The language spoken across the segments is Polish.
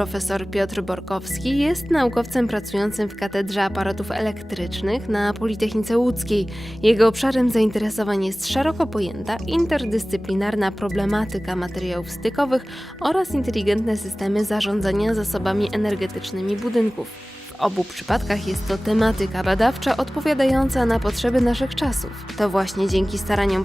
Profesor Piotr Borkowski jest naukowcem pracującym w Katedrze Aparatów Elektrycznych na Politechnice Łódzkiej. Jego obszarem zainteresowań jest szeroko pojęta interdyscyplinarna problematyka materiałów stykowych oraz inteligentne systemy zarządzania zasobami energetycznymi budynków. Obu przypadkach jest to tematyka badawcza odpowiadająca na potrzeby naszych czasów. To właśnie dzięki staraniom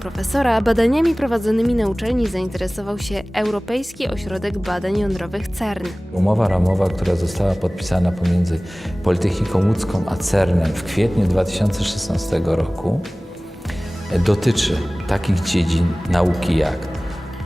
profesora badaniami prowadzonymi na uczelni zainteresował się Europejski Ośrodek Badań Jądrowych CERN. Umowa ramowa, która została podpisana pomiędzy Politechniką Łódzką a CERN-em w kwietniu 2016 roku, dotyczy takich dziedzin nauki jak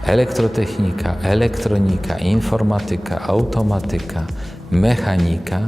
elektrotechnika, elektronika, informatyka, automatyka, mechanika,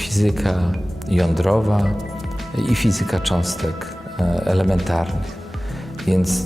fizyka jądrowa i fizyka cząstek e, elementarnych. Więc y,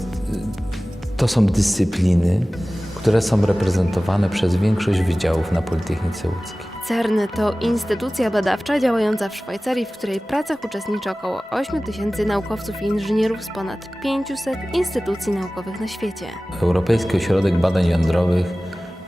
to są dyscypliny, które są reprezentowane przez większość wydziałów na Politechnice Łódzkiej. CERN to instytucja badawcza działająca w Szwajcarii, w której pracach uczestniczy około 8 tysięcy naukowców i inżynierów z ponad 500 instytucji naukowych na świecie. Europejski Ośrodek Badań Jądrowych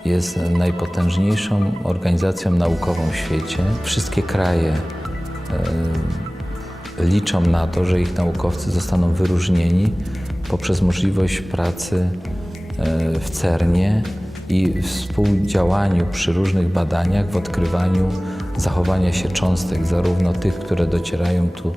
jest najpotężniejszą organizacją naukową w świecie. Wszystkie kraje e, liczą na to, że ich naukowcy zostaną wyróżnieni poprzez możliwość pracy e, w CERNie i współdziałaniu przy różnych badaniach w odkrywaniu zachowania się cząstek, zarówno tych, które docierają tu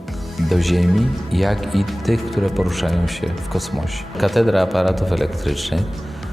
do Ziemi, jak i tych, które poruszają się w kosmosie. Katedra Aparatów Elektrycznych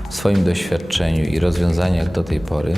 w swoim doświadczeniu i rozwiązaniach do tej pory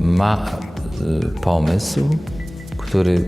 ma y, pomysł, który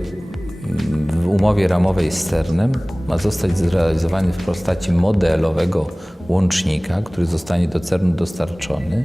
w umowie ramowej z CERN-em ma zostać zrealizowany w postaci modelowego łącznika, który zostanie do CERN-u dostarczony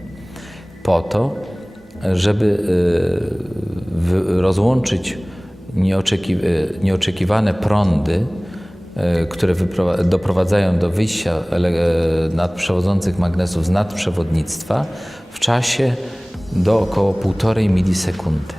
po to, żeby y, rozłączyć y, nieoczekiwane prądy, które wyprowa- doprowadzają do wyjścia e, nadprzewodzących magnesów z nadprzewodnictwa w czasie do około 1,5 milisekundy.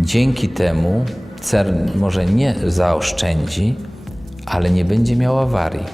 Dzięki temu CERN może nie zaoszczędzi, ale nie będzie miał awarii.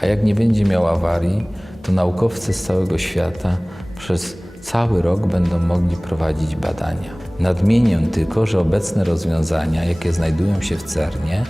A jak nie będzie miał awarii, to naukowcy z całego świata przez cały rok będą mogli prowadzić badania. Nadmienię tylko, że obecne rozwiązania, jakie znajdują się w CERNie,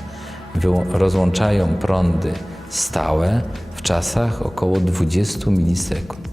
rozłączają prądy stałe w czasach około 20 milisekund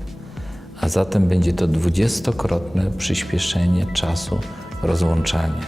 a zatem będzie to dwudziestokrotne przyspieszenie czasu rozłączania.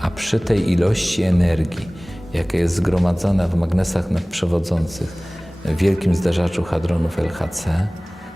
A przy tej ilości energii, jaka jest zgromadzona w magnesach nadprzewodzących w wielkim zderzaczu hadronów LHC,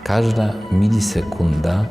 każda milisekunda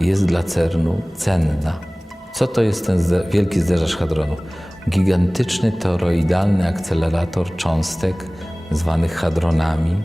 jest dla CERN-u cenna. Co to jest ten wielki zderzacz hadronów? Gigantyczny toroidalny akcelerator cząstek zwanych hadronami,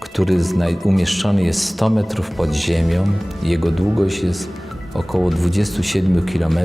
który umieszczony jest 100 metrów pod ziemią. Jego długość jest około 27 km,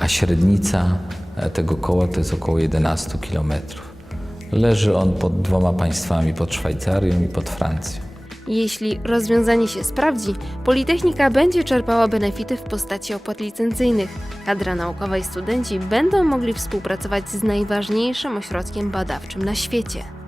a średnica e, tego koła to jest około 11 km. Leży on pod dwoma państwami, pod Szwajcarią i pod Francją. Jeśli rozwiązanie się sprawdzi, Politechnika będzie czerpała benefity w postaci opłat licencyjnych. Kadra naukowa i studenci będą mogli współpracować z najważniejszym ośrodkiem badawczym na świecie.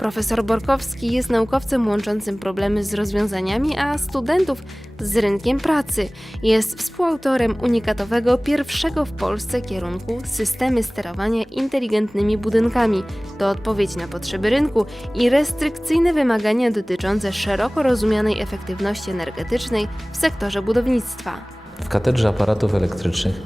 Profesor Borkowski jest naukowcem łączącym problemy z rozwiązaniami, a studentów z rynkiem pracy. Jest współautorem unikatowego pierwszego w Polsce kierunku Systemy sterowania inteligentnymi budynkami. To odpowiedź na potrzeby rynku i restrykcyjne wymagania dotyczące szeroko rozumianej efektywności energetycznej w sektorze budownictwa. W katedrze aparatów elektrycznych,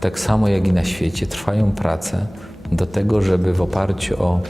tak samo jak i na świecie, trwają prace do tego, żeby w oparciu o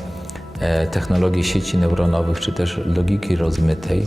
e, technologie sieci neuronowych czy też logiki rozmytej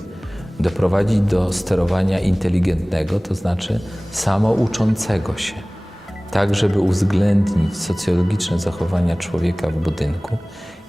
doprowadzić do sterowania inteligentnego, to znaczy samouczącego się, tak żeby uwzględnić socjologiczne zachowania człowieka w budynku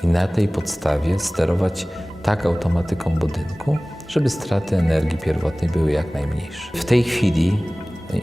i na tej podstawie sterować tak automatyką budynku, żeby straty energii pierwotnej były jak najmniejsze. W tej chwili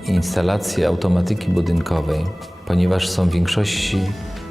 instalacje automatyki budynkowej, ponieważ są w większości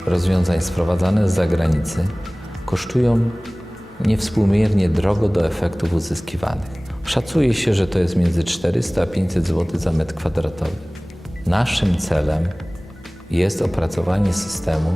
rozwiązań sprowadzane z zagranicy, kosztują niewspółmiernie drogo do efektów uzyskiwanych. Szacuje się, że to jest między 400 a 500 zł za metr kwadratowy. Naszym celem jest opracowanie systemu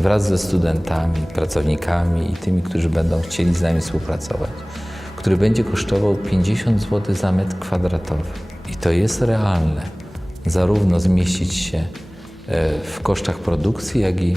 wraz ze studentami, pracownikami i tymi, którzy będą chcieli z nami współpracować, który będzie kosztował 50 zł za metr kwadratowy. I to jest realne. zarówno zmieścić się e, w kosztach produkcji, jak i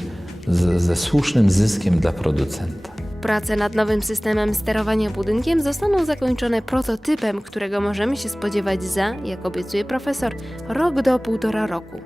z, ze słusznym zyskiem dla producenta. Prace nad nowym systemem sterowania budynkiem zostaną zakończone prototypem, którego możemy się spodziewać za, jak obiecuje profesor, rok do półtora roku.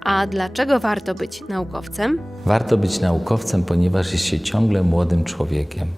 A dlaczego warto być naukowcem? Warto być naukowcem, ponieważ jest się ciągle młodym człowiekiem,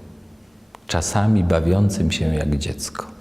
czasami bawiącym się jak dziecko.